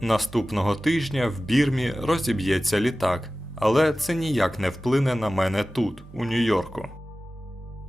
Наступного тижня в Бірмі розіб'ється літак, але це ніяк не вплине на мене тут, у Нью-Йорку.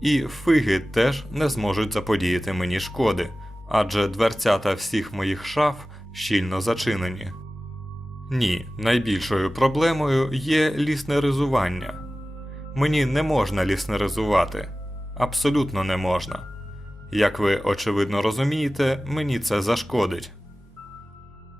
І фиги теж не зможуть заподіяти мені шкоди, адже дверцята всіх моїх шаф щільно зачинені. Ні, найбільшою проблемою є ліснеризування. Мені не можна ліснеризувати. Абсолютно не можна. Як ви очевидно розумієте, мені це зашкодить.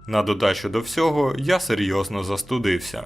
На додачу до всього, я серйозно застудився.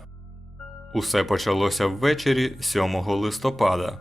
Усе почалося ввечері 7 листопада.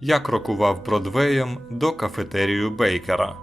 Я крокував Бродвеєм до кафетерію Бейкера.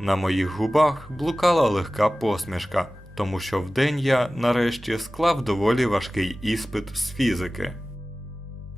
На моїх губах блукала легка посмішка, тому що вдень я нарешті склав доволі важкий іспит з фізики.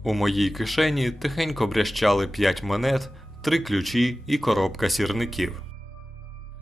У моїй кишені тихенько брящали 5 монет, 3 ключі і коробка сірників.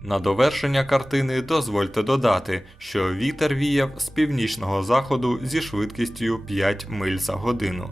На довершення картини дозвольте додати, що вітер віяв з північного заходу зі швидкістю 5 миль за годину.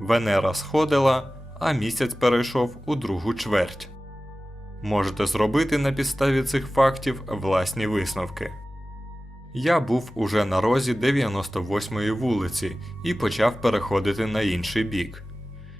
Венера сходила, а місяць перейшов у другу чверть. Можете зробити на підставі цих фактів власні висновки. Я був уже на розі 98-ї вулиці і почав переходити на інший бік.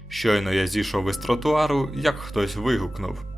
Щойно я зійшов із тротуару, як хтось вигукнув: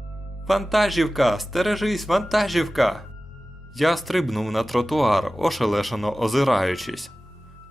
Вантажівка! Стережись, вантажівка! Я стрибнув на тротуар, ошелешено озираючись.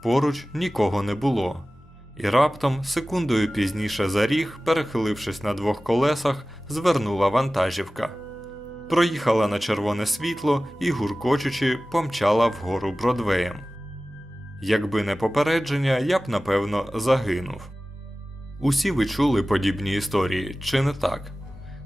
Поруч нікого не було. І раптом, секундою пізніше за ріг, перехилившись на двох колесах, звернула вантажівка. Проїхала на червоне світло і, гуркочучи, помчала вгору Бродвеєм. Якби не попередження, я б напевно загинув. Усі ви чули подібні історії, чи не так?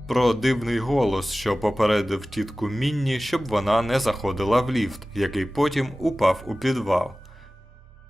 Про дивний голос, що попередив тітку Мінні, щоб вона не заходила в ліфт, який потім упав у підвал.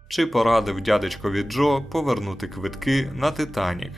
Чи порадив дядечкові Джо повернути квитки на Титанік.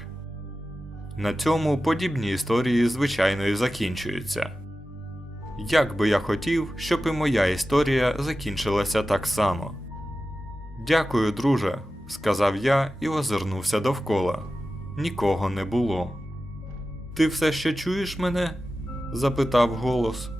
На цьому подібні історії звичайно і закінчуються. Як би я хотів, щоб і моя історія закінчилася так само. Дякую, друже, сказав я і озирнувся довкола. Нікого не було. Ти все ще чуєш мене? запитав голос.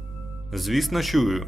Звісно, чую.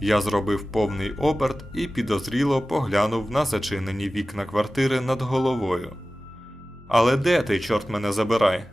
Я зробив повний оберт і підозріло поглянув на зачинені вікна квартири над головою. Але де ти, чорт мене забирай?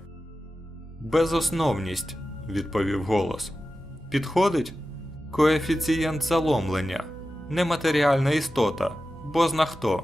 Безосновність, відповів голос. Підходить? Коефіцієнт заломлення, нематеріальна істота, бозна хто.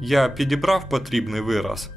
Я підібрав потрібний вираз.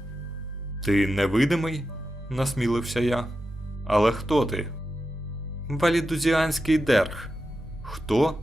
Ти невидимий? Насмілився я. Але хто ти? Валідузіанський дерг. Хто?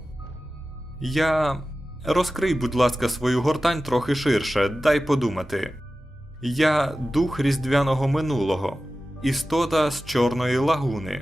Я. Розкрий, будь ласка, свою гортань трохи ширше, дай подумати. Я дух різдвяного минулого, істота з Чорної лагуни,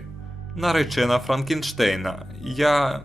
наречена Франкенштейна. Я.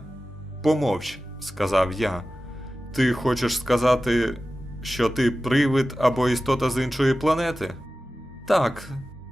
Помовч, сказав я. Ти хочеш сказати, що ти привид або істота з іншої планети? Так,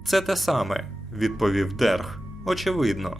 це те саме, відповів Дерг. Очевидно.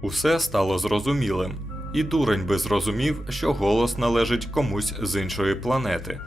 Усе стало зрозумілим, і дурень би зрозумів, що голос належить комусь з іншої планети.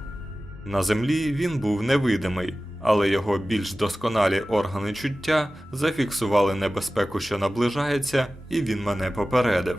На землі він був невидимий, але його більш досконалі органи чуття зафіксували небезпеку, що наближається, і він мене попередив.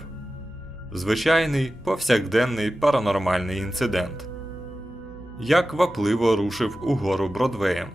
Звичайний повсякденний паранормальний інцидент. Я квапливо рушив угору Бродвеєм.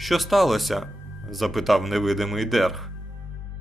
Що сталося? запитав невидимий Дерг.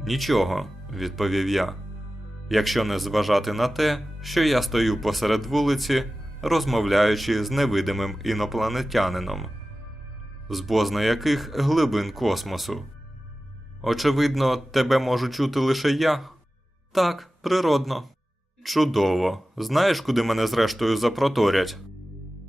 Нічого, відповів я. Якщо не зважати на те, що я стою посеред вулиці, розмовляючи з невидимим інопланетянином, з бозна яких глибин космосу. Очевидно, тебе можу чути лише я? Так, природно. Чудово. Знаєш, куди мене зрештою запроторять?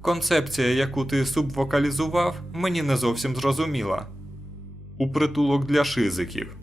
Концепція, яку ти субвокалізував, мені не зовсім зрозуміла. У притулок для шизиків,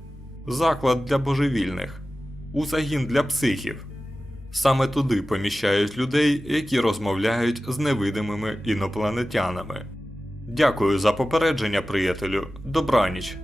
заклад для божевільних, у загін для психів. Саме туди поміщають людей, які розмовляють з невидимими інопланетянами. Дякую за попередження, приятелю. Добраніч.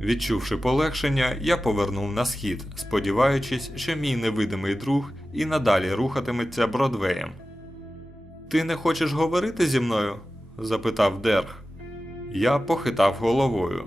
Відчувши полегшення, я повернув на схід, сподіваючись, що мій невидимий друг і надалі рухатиметься Бродвеєм. Ти не хочеш говорити зі мною? запитав Дерг. Я похитав головою.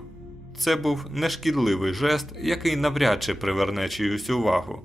Це був нешкідливий жест, який навряд чи приверне чиюсь увагу,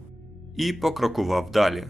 і покрокував далі.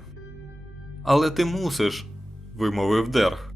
Але ти мусиш, вимовив Дерг.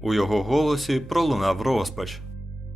У його голосі пролунав розпач.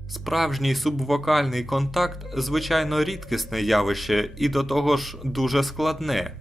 Справжній субвокальний контакт, звичайно, рідкісне явище і до того ж дуже складне.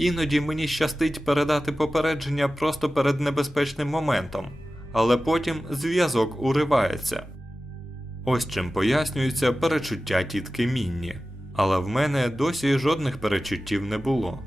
Іноді мені щастить передати попередження просто перед небезпечним моментом, але потім зв'язок уривається. Ось чим пояснюється перечуття тітки Мінні, але в мене досі жодних перечуттів не було.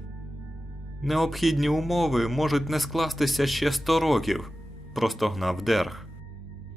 Необхідні умови можуть не скластися ще 100 років, простогнав Дерг.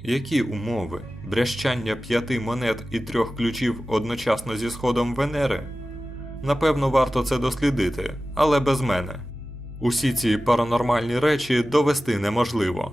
Які умови? Брящання п'яти монет і трьох ключів одночасно зі сходом Венери? Напевно, варто це дослідити, але без мене. Усі ці паранормальні речі довести неможливо.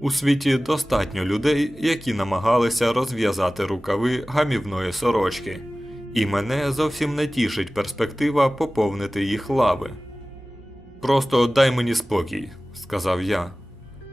У світі достатньо людей, які намагалися розв'язати рукави гамівної сорочки, і мене зовсім не тішить перспектива поповнити їх лави. Просто дай мені спокій, сказав я.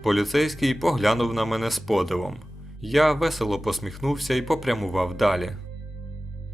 Поліцейський поглянув на мене з подивом. Я весело посміхнувся і попрямував далі.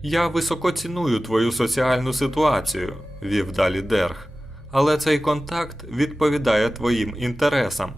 Я високо ціную твою соціальну ситуацію, вів далі Дерг, але цей контакт відповідає твоїм інтересам.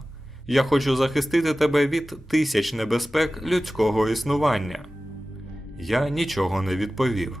Я хочу захистити тебе від тисяч небезпек людського існування. Я нічого не відповів.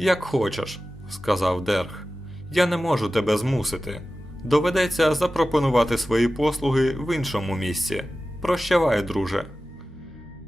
Як хочеш, сказав Дерг. Я не можу тебе змусити. Доведеться запропонувати свої послуги в іншому місці. Прощавай, друже.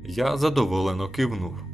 Я задоволено кивнув.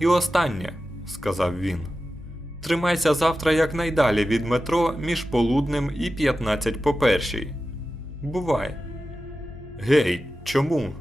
І останнє, сказав він. Тримайся завтра якнайдалі від метро між полуднем і 15 по першій. Бувай. Гей, чому?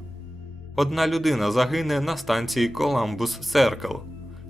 Одна людина загине на станції Коламбус Серкл.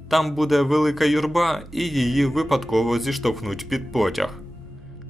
Там буде велика юрба і її випадково зіштовхнуть під потяг.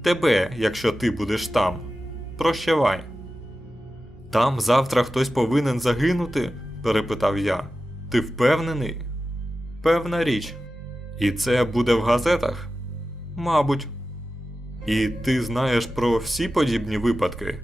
Тебе, якщо ти будеш там. Прощавай. Там завтра хтось повинен загинути? перепитав я. Ти впевнений? Певна річ. І це буде в газетах? Мабуть. І ти знаєш про всі подібні випадки?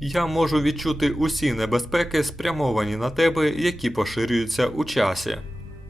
Я можу відчути усі небезпеки, спрямовані на тебе, які поширюються у часі.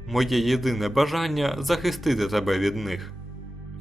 Моє єдине бажання захистити тебе від них.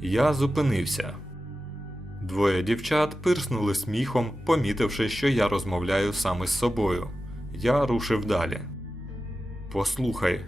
Я зупинився. Двоє дівчат пирснули сміхом, помітивши, що я розмовляю саме з собою. Я рушив далі. Послухай,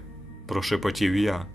прошепотів я,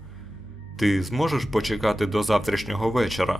ти зможеш почекати до завтрашнього вечора?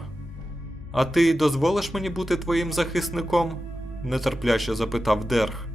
А ти дозволиш мені бути твоїм захисником? нетерпляче запитав Дерг.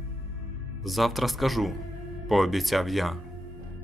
Завтра скажу, пообіцяв я,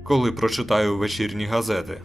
коли прочитаю вечірні газети.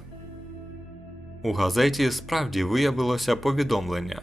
У газеті справді виявилося повідомлення.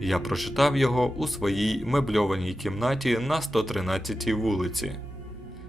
Я прочитав його у своїй мебльованій кімнаті на 113-й вулиці.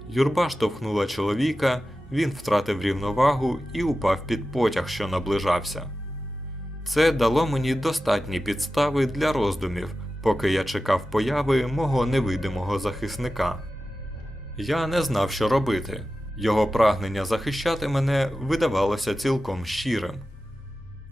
Юрба штовхнула чоловіка, він втратив рівновагу і упав під потяг, що наближався. Це дало мені достатні підстави для роздумів, поки я чекав появи мого невидимого захисника. Я не знав, що робити. Його прагнення захищати мене видавалося цілком щирим.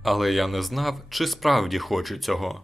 Але я не знав, чи справді хочу цього.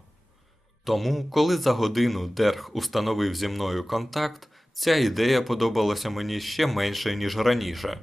Тому, коли за годину Дерг установив зі мною контакт, ця ідея подобалася мені ще менше, ніж раніше,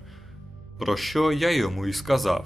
про що я йому і сказав.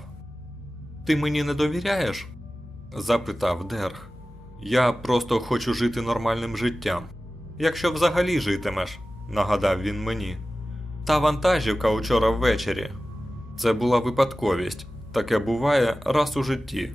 Ти мені не довіряєш? запитав Дерг. Я просто хочу жити нормальним життям. Якщо взагалі житимеш, нагадав він мені. Та вантажівка учора ввечері. Це була випадковість, таке буває раз у житті.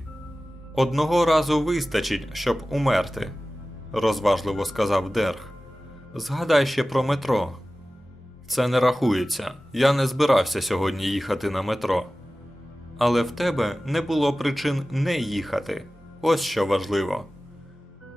Одного разу вистачить, щоб умерти, розважливо сказав Дерг. Згадай ще про метро. Це не рахується. Я не збирався сьогодні їхати на метро. Але в тебе не було причин не їхати. Ось що важливо.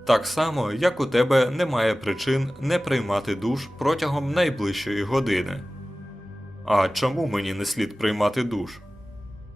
Так само, як у тебе немає причин не приймати душ протягом найближчої години. А чому мені не слід приймати душ?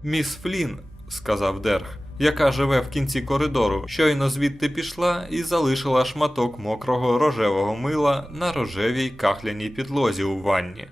Міс Флін, сказав Дерг, яка живе в кінці коридору, щойно звідти пішла і залишила шматок мокрого рожевого мила на рожевій кахляній підлозі у ванні.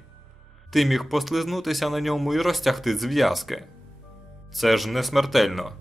Ти міг послизнутися на ньому і розтягти зв'язки. Це ж не смертельно.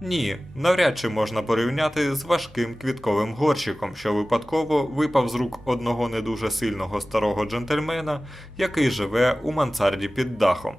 Ні, навряд чи можна порівняти з важким квітковим горщиком, що випадково випав з рук одного не дуже сильного старого джентльмена, який живе у мансарді під дахом.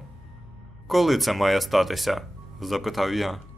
Коли це має статися? запитав я.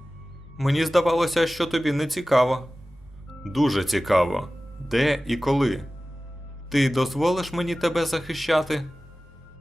Мені здавалося, що тобі не цікаво. Дуже цікаво. Де і коли? Ти дозволиш мені тебе захищати?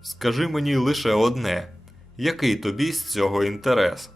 Скажи мені лише одне: який тобі з цього інтерес?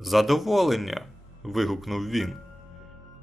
Задоволення. вигукнув він.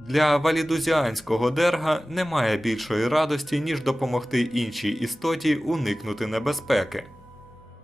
Для валідузіанського дерга немає більшої радості, ніж допомогти іншій істоті уникнути небезпеки.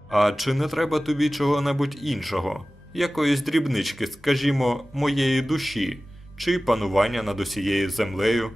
А чи не треба тобі чого-небудь іншого, якоїсь дрібнички, скажімо, моєї душі, чи панування над усією землею?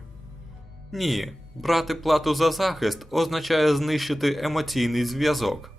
Ні, брати плату за захист означає знищити емоційний зв'язок.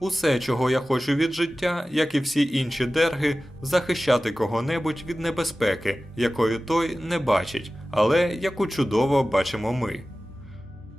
Усе, чого я хочу від життя, як і всі інші дерги, захищати кого-небудь від небезпеки, якої той не бачить, але яку чудово бачимо ми.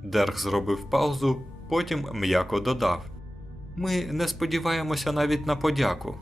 Дерг зробив паузу, потім м'яко додав: Ми не сподіваємося навіть на подяку.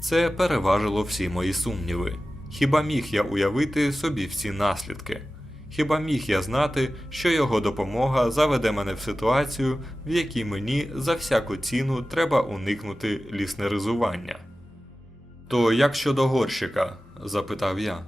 Це переважило всі мої сумніви. Хіба міг я уявити собі всі наслідки? Хіба міг я знати, що його допомога заведе мене в ситуацію, в якій мені за всяку ціну треба уникнути ліснеризування? То як щодо горщика? запитав я.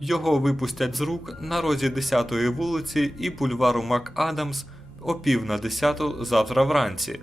Його випустять з рук на розі 10-ї вулиці і бульвару МакАдамс о пів на 10 завтра вранці.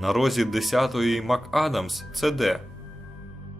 На розі 10-ї МакАдамс це де?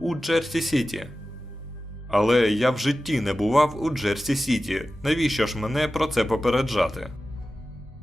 У Джерсі Сіті. Але я в житті не бував у Джерсі Сіті. Навіщо ж мене про це попереджати?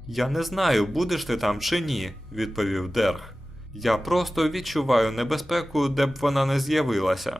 Я не знаю, будеш ти там чи ні, відповів Дерг. Я просто відчуваю небезпеку, де б вона не з'явилася.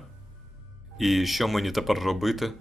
І що мені тепер робити?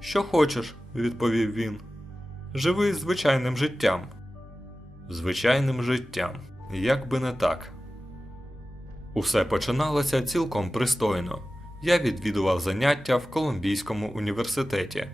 Що хочеш, відповів він. Живи звичайним життям. Звичайним життям, як би не так. Усе починалося цілком пристойно я відвідував заняття в Колумбійському університеті,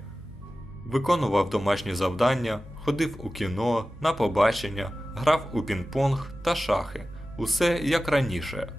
виконував домашні завдання, ходив у кіно, на побачення, грав у пінг-понг та шахи, усе як раніше.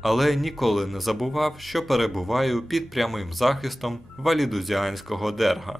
Але ніколи не забував, що перебуваю під прямим захистом валідузіанського дерга.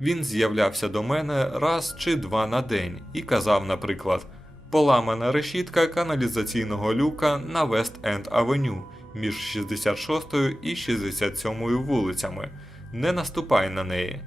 Він з'являвся до мене раз чи два на день і казав, наприклад, поламана решітка каналізаційного люка на Вест-Енд Авеню між 66 і 67 вулицями. Не наступай на неї.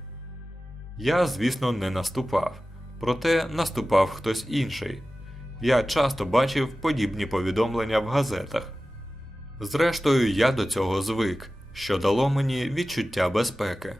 Я, звісно, не наступав, проте наступав хтось інший. Я часто бачив подібні повідомлення в газетах. Зрештою, я до цього звик, що дало мені відчуття безпеки.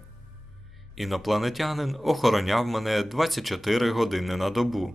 Інопланетянин охороняв мене 24 години на добу,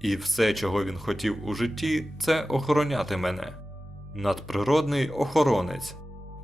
і все, чого він хотів у житті, це охороняти мене надприродний охоронець.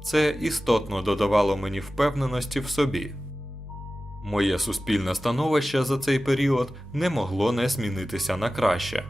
Це істотно додавало мені впевненості в собі. Моє суспільне становище за цей період не могло не змінитися на краще,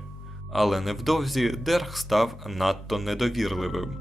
але невдовзі Дерг став надто недовірливим.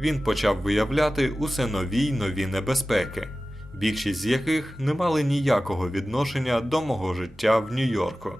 Він почав виявляти усе нові й нові небезпеки, більшість з яких не мали ніякого відношення до мого життя в Нью-Йорку.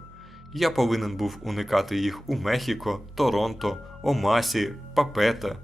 Я повинен був уникати їх у Мехіко, Торонто, Омасі, Папета.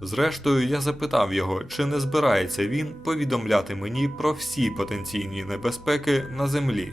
Зрештою, я запитав його, чи не збирається він повідомляти мені про всі потенційні небезпеки на землі.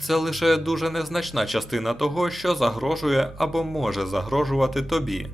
Це лише дуже незначна частина того, що загрожує або може загрожувати тобі,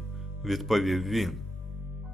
відповів він.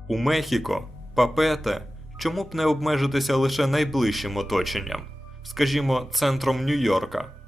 У Мехіко, Папете, чому б не обмежитися лише найближчим оточенням, скажімо, центром Нью-Йорка.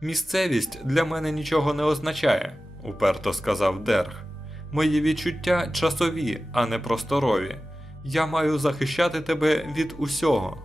Місцевість для мене нічого не означає, уперто сказав Дерг. Мої відчуття часові, а не просторові. Я маю захищати тебе від усього.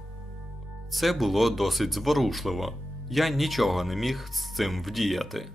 Це було досить зворушливо, я нічого не міг з цим вдіяти.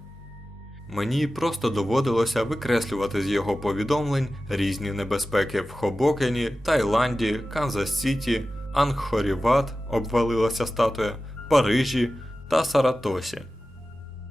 Мені просто доводилося викреслювати з його повідомлень різні небезпеки в Хобокені, Таїланді, Канзас Сіті, Ангхоріват обвалилася статуя, Парижі та Саратосі.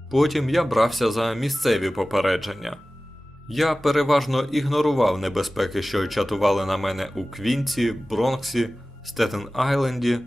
Потім я брався за місцеві попередження. Я переважно ігнорував небезпеки, що чатували на мене у Квінці, Бронксі, Стетен Айленді,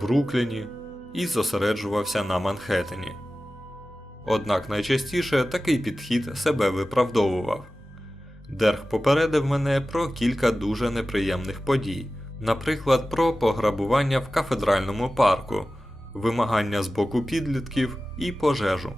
Брукліні і зосереджувався на Манхеттені. Однак найчастіше такий підхід себе виправдовував. Дерг попередив мене про кілька дуже неприємних подій, наприклад, про пограбування в кафедральному парку, вимагання з боку підлітків і пожежу.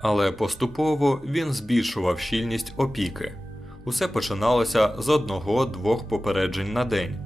Але поступово він збільшував щільність опіки. Усе починалося з одного-двох попереджень на день.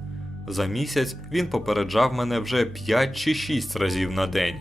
За місяць він попереджав мене вже 5 чи 6 разів на день.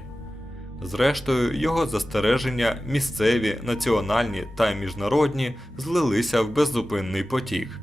Зрештою, його застереження, місцеві, національні та міжнародні, злилися в беззупинний потік.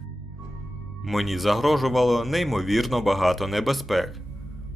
Мені загрожувало неймовірно багато небезпек.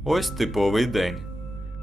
Ось типовий день.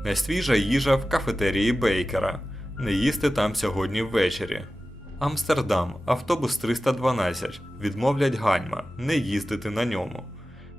Несвіжа їжа в кафетерії Бейкера. Не їсти там сьогодні ввечері. Амстердам, автобус 312. Відмовлять гальма, не їздити на ньому.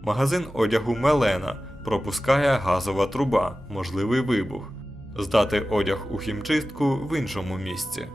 Магазин одягу Мелена пропускає газова труба, можливий вибух. Здати одяг у хімчистку в іншому місці.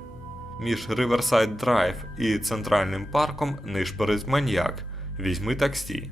Між Riverside Drive і центральним парком нишпорить маньяк. Візьми таксі.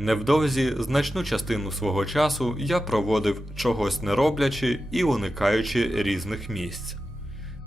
Невдовзі значну частину свого часу я проводив чогось не роблячи і уникаючи різних місць.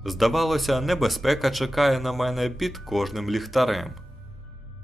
Здавалося, небезпека чекає на мене під кожним ліхтарем.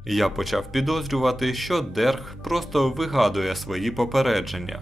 Я почав підозрювати, що Дерг просто вигадує свої попередження.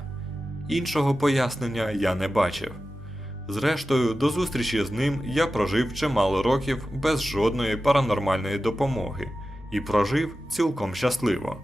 Іншого пояснення я не бачив. Зрештою, до зустрічі з ним я прожив чимало років без жодної паранормальної допомоги і прожив цілком щасливо.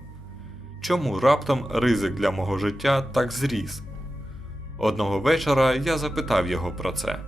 Чому раптом ризик для мого життя так зріс? Одного вечора я запитав його про це.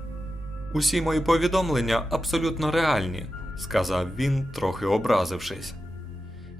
Усі мої повідомлення абсолютно реальні, сказав він, трохи образившись.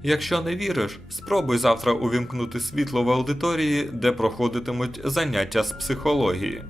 Якщо не віриш, спробуй завтра увімкнути світло в аудиторії, де проходитимуть заняття з психології.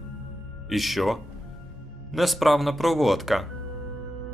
І що? Несправна проводка.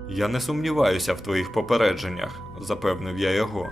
Я не сумніваюся в твоїх попередженнях, запевнив я його.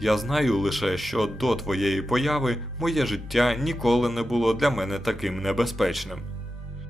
Я знаю лише, що до твоєї появи моє життя ніколи не було для мене таким небезпечним.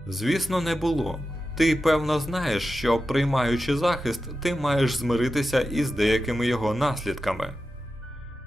Звісно, не було. Ти певно знаєш, що приймаючи захист, ти маєш змиритися із деякими його наслідками.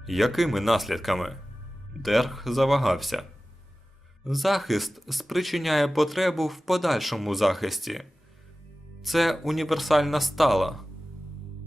Якими наслідками? Дерг завагався. Захист спричиняє потребу в подальшому захисті. Це універсальна стала.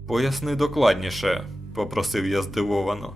Поясни докладніше, попросив я здивовано.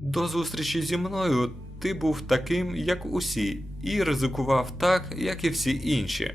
До зустрічі зі мною ти був таким, як усі, і ризикував так, як і всі інші.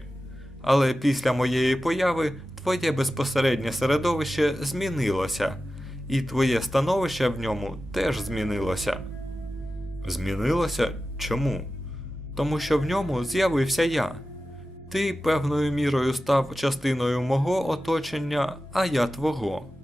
Але після моєї появи твоє безпосереднє середовище змінилося, і твоє становище в ньому теж змінилося. Змінилося? Чому? Тому що в ньому з'явився я. Ти певною мірою став частиною мого оточення, а я твого.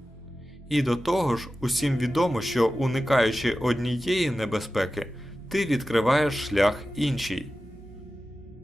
І до того ж, усім відомо, що уникаючи однієї небезпеки, ти відкриваєш шлях іншій.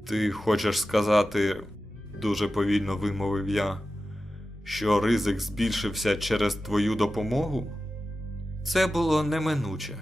Ти хочеш сказати, дуже повільно вимовив я, що ризик збільшився через твою допомогу? Це було неминуче,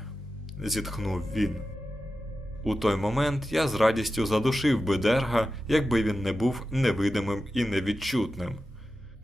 зітхнув він. У той момент я з радістю задушив би Дерга, якби він не був невидимим і невідчутним.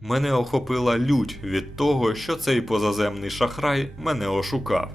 Мене охопила лють від того, що цей позаземний шахрай мене ошукав.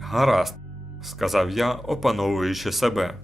Гаразд, сказав я, опановуючи себе.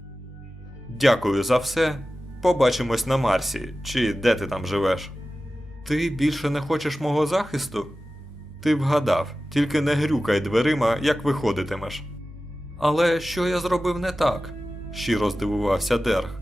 Дякую за все. Побачимось на Марсі, чи де ти там живеш. Ти більше не хочеш мого захисту? Ти вгадав, тільки не грюкай дверима, як виходитимеш. Але що я зробив не так? щиро здивувався Дерг.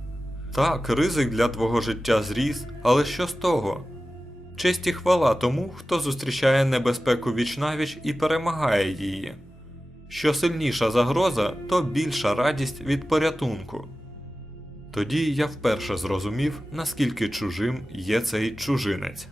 Так, ризик для твого життя зріс, але що з того? Честь і хвала тому, хто зустрічає небезпеку вічнавіч і перемагає її. Що сильніша загроза, то більша радість від порятунку. Тоді я вперше зрозумів, наскільки чужим є цей чужинець.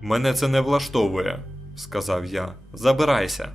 Мене це не влаштовує, сказав я. Забирайся.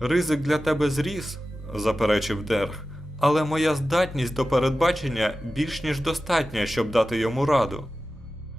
Ризик для тебе зріс, заперечив Дерг, але моя здатність до передбачення більш ніж достатня, щоб дати йому раду.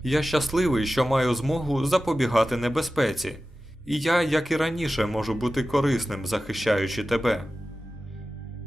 Я щасливий, що маю змогу запобігати небезпеці, і я, як і раніше, можу бути корисним, захищаючи тебе.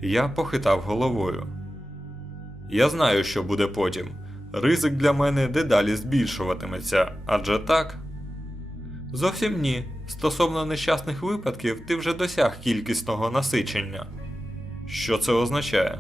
Я похитав головою. Я знаю, що буде потім. Ризик для мене дедалі збільшуватиметься, адже так. Зовсім ні. Стосовно нещасних випадків, ти вже досяг кількісного насичення. Що це означає?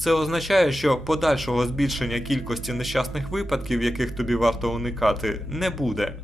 Це означає, що подальшого збільшення кількості нещасних випадків, яких тобі варто уникати, не буде.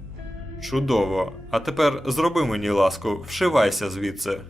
Чудово. А тепер зроби мені ласку, вшивайся звідси.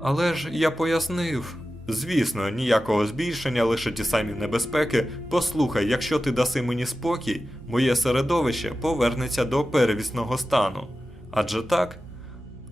Але ж я пояснив. Звісно, ніякого збільшення, лише ті самі небезпеки. Послухай, якщо ти даси мені спокій, моє середовище повернеться до первісного стану. Адже так,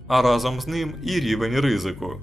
а разом з ним і рівень ризику.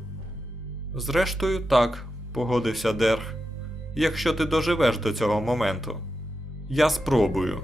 Зрештою, так, погодився Дерг. Якщо ти доживеш до цього моменту. Я спробую.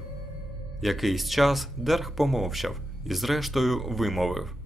Якийсь час Дерг помовчав і зрештою вимовив: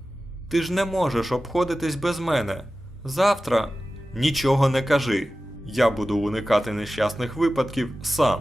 Ти ж не можеш обходитись без мене. Завтра нічого не кажи. Я буду уникати нещасних випадків сам.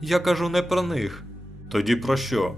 Я кажу не про них. Тоді про що?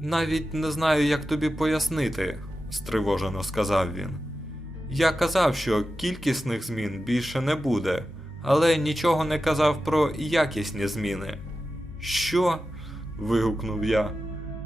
Навіть не знаю, як тобі пояснити, стривожено сказав він. Я казав, що кількісних змін більше не буде, але нічого не казав про якісні зміни. Що? вигукнув я.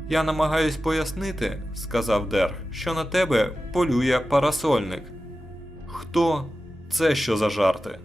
Я намагаюсь пояснити, сказав Дерг, що на тебе полює парасольник. Хто? Це що за жарти?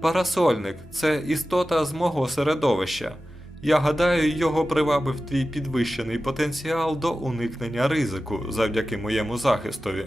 Парасольник це істота з мого середовища. Я гадаю, його привабив твій підвищений потенціал до уникнення ризику завдяки моєму захистові.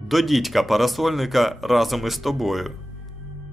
До дідька парасольника разом із тобою.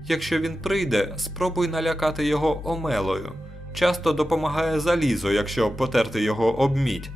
Якщо він прийде, спробуй налякати його омелою. Часто допомагає залізо, якщо потерти його об мідь.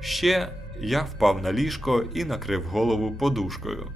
Ще я впав на ліжко і накрив голову подушкою.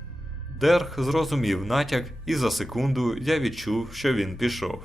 Дерг зрозумів натяк, і за секунду я відчув, що він пішов.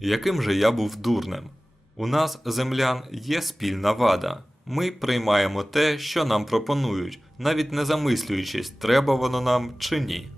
Яким же я був дурним? У нас, землян, є спільна вада. Ми приймаємо те, що нам пропонують, навіть не замислюючись, треба воно нам чи ні.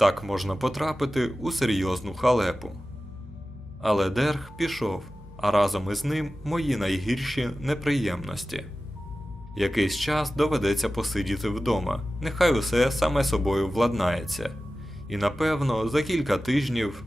Так можна потрапити у серйозну халепу. Але Дерг пішов, а разом із ним мої найгірші неприємності. Якийсь час доведеться посидіти вдома, нехай усе саме собою владнається. І напевно за кілька тижнів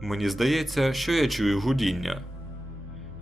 Мені здається, що я чую гудіння.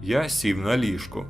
Я сів на ліжку.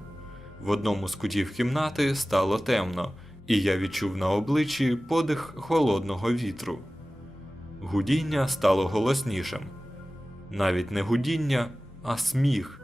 В одному з кутів кімнати стало темно, і я відчув на обличчі подих холодного вітру. Гудіння стало голоснішим. Навіть не гудіння, а сміх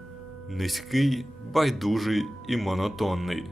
низький, байдужий і монотонний.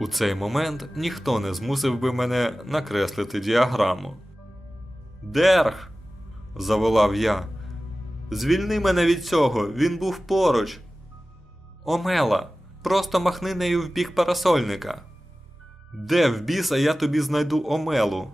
У цей момент ніхто не змусив би мене накреслити діаграму. Дерг! заволав я. Звільни мене від цього, він був поруч. Омела, просто махни нею в бік парасольника. Де в біса я тобі знайду омелу?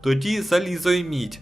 Тоді залізо й мідь.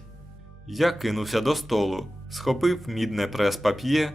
Я кинувся до столу, схопив мідне прес-пап'є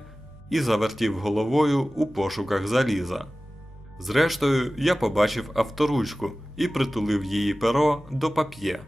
і завертів головою у пошуках заліза. Зрештою, я побачив авторучку і притулив її перо до пап'є.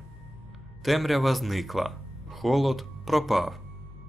Темрява зникла, холод пропав.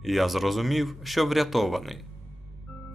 Я зрозумів, що врятований.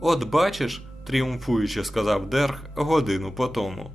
От бачиш, тріумфуючи сказав Дерг годину по тому.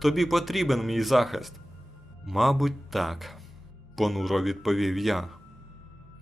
Тобі потрібен мій захист. Мабуть, так, понуро відповів я.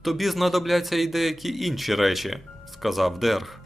Тобі знадобляться і деякі інші речі, сказав Дерг.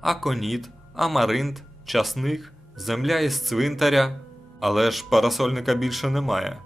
Аконіт, амаринт, часник, земля із цвинтаря, але ж парасольника більше немає.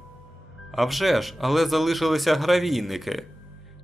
А вже ж, але залишилися гравійники.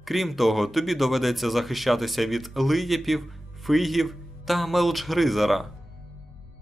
Крім того, тобі доведеться захищатися від лиєпів, фигів та мелчгризера.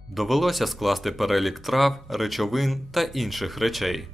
Довелося скласти перелік трав, речовин та інших речей.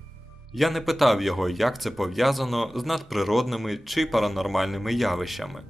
Я не питав його, як це пов'язано з надприродними чи паранормальними явищами.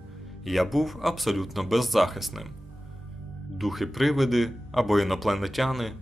Я був абсолютно беззахисним. Духи-привиди або інопланетяни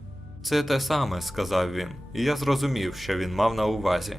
це те саме, сказав він, і я зрозумів, що він мав на увазі.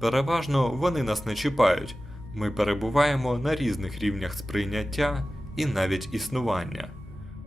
Переважно вони нас не чіпають, ми перебуваємо на різних рівнях сприйняття і навіть існування,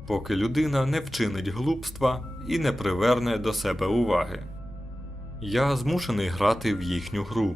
поки людина не вчинить глупства і не приверне до себе уваги. Я змушений грати в їхню гру.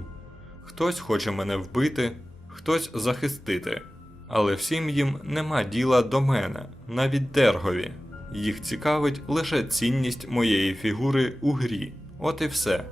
Хтось хоче мене вбити, хтось захистити, але всім їм нема діла до мене, навіть дергові. Їх цікавить лише цінність моєї фігури у грі, от і все.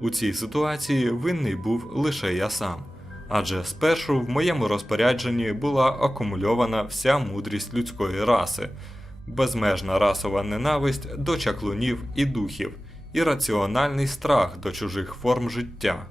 У цій ситуації винний був лише я сам адже спершу в моєму розпорядженні була акумульована вся мудрість людської раси, безмежна расова ненависть до чаклунів і духів, і раціональний страх до чужих форм життя.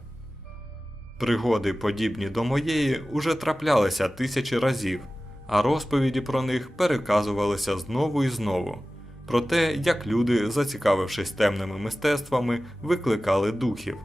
Пригоди, подібні до моєї, уже траплялися тисячі разів, а розповіді про них переказувалися знову і знову. Про те, як люди, зацікавившись темними мистецтвами, викликали духів,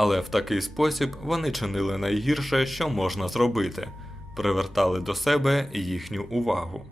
але в такий спосіб вони чинили найгірше, що можна зробити, привертали до себе їхню увагу.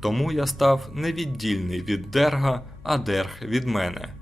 Тому я став невіддільний від дерга, а дерг від мене.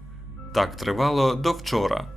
Так тривало до вчора.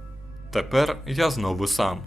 Тепер я знову сам.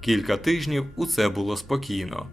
Кілька тижнів усе було спокійно.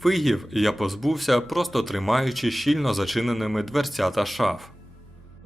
Фигів я позбувся, просто тримаючи щільно зачиненими дверцята шаф.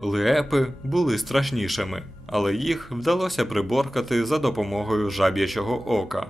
Леепи були страшнішими, але їх вдалося приборкати за допомогою жаб'ячого ока.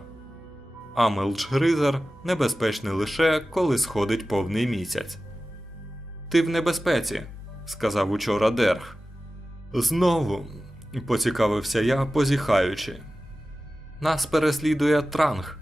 А Мелчгризер небезпечний лише коли сходить повний місяць. Ти в небезпеці, сказав учора Дерг. Знову, поцікавився я, позіхаючи. Нас переслідує транг.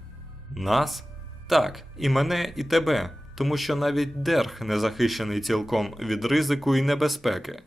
Нас? Так, і мене, і тебе, тому що навіть Дерг не захищений цілком від ризику і небезпеки.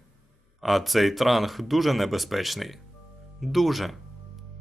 А цей транг дуже небезпечний. Дуже.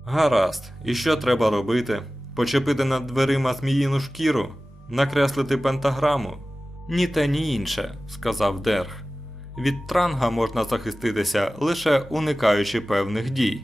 Гаразд, і що треба робити? Почепити над дверима зміїну шкіру? Накреслити пентаграму? Ні те, ні інше, сказав Дерг. Від транга можна захиститися лише уникаючи певних дій.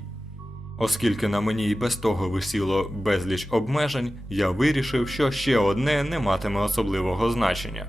Оскільки на мені й без того висіло безліч обмежень, я вирішив, що ще одне не матиме особливого значення.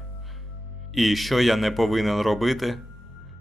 І що я не повинен робити?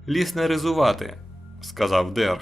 Ліс не ризувати, сказав Дерг.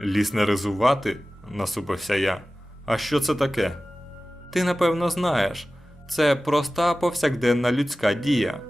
Ліс не ризувати? насупився я. А що це таке? Ти напевно знаєш. Це проста повсякденна людська дія.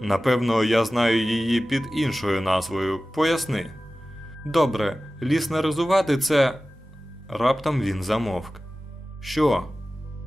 Напевно, я знаю її під іншою назвою. Поясни. Добре, ліс не ризувати це. Раптом він замовк. Що?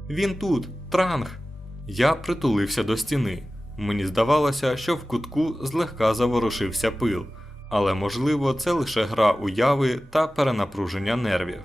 Він тут, транг. Я притулився до стіни. Мені здавалося, що в кутку злегка заворушився пил, але можливо це лише гра уяви та перенапруження нервів.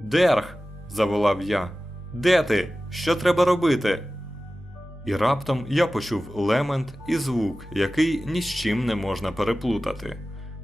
Дерг. заволав я. Де ти? Що треба робити? І раптом я почув лемент і звук, який ні з чим не можна переплутати.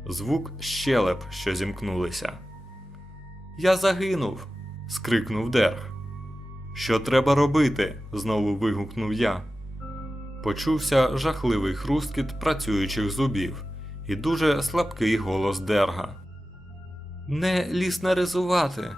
Звук щелеп, що зімкнулися. Я загинув. скрикнув Дерг. Що треба робити? знову вигукнув я. Почувся жахливий хрускіт працюючих зубів і дуже слабкий голос Дерга. Не ліснаризувати.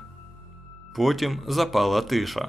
Потім запала тиша.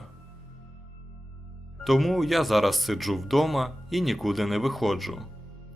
Тому я зараз сиджу вдома і нікуди не виходжу.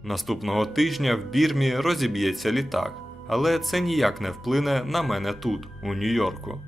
Наступного тижня в Бірмі розіб'ється літак, але це ніяк не вплине на мене тут, у Нью-Йорку.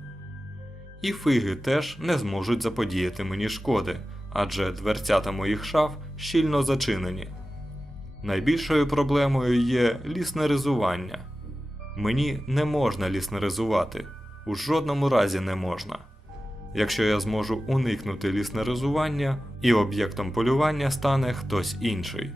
І фиги теж не зможуть заподіяти мені шкоди, адже дверцята моїх шаф щільно зачинені. Найбільшою проблемою є ліснеризування. Мені не можна ліснеризувати, у жодному разі не можна. Якщо я зможу уникнути ліснеризування, і об'єктом полювання стане хтось інший.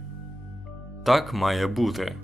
Так має бути.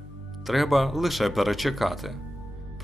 Треба лише перечекати.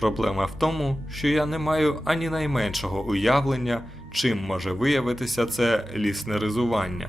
Проблема в тому, що я не маю ані найменшого уявлення, чим може виявитися це ліснеризування.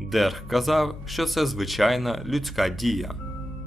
Дерг казав, що це звичайна людська дія.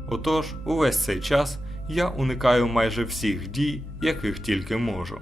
Отож, увесь цей час я уникаю майже всіх дій, яких тільки можу.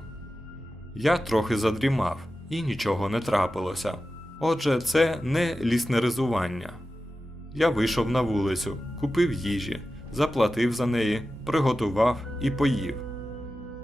Я трохи задрімав, і нічого не трапилося. Отже, це не ліснеризування. Я вийшов на вулицю, купив їжі, заплатив за неї, приготував і поїв.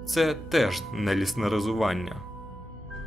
Це теж не ліснеризування.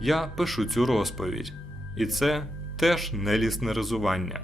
Я пишу цю розповідь, і це теж не ліснеризування.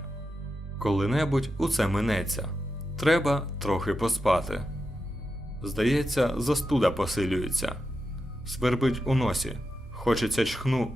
Коли-небудь усе минеться. Треба трохи поспати. Здається, застуда посилюється. Свербить у носі. Хочеться чхну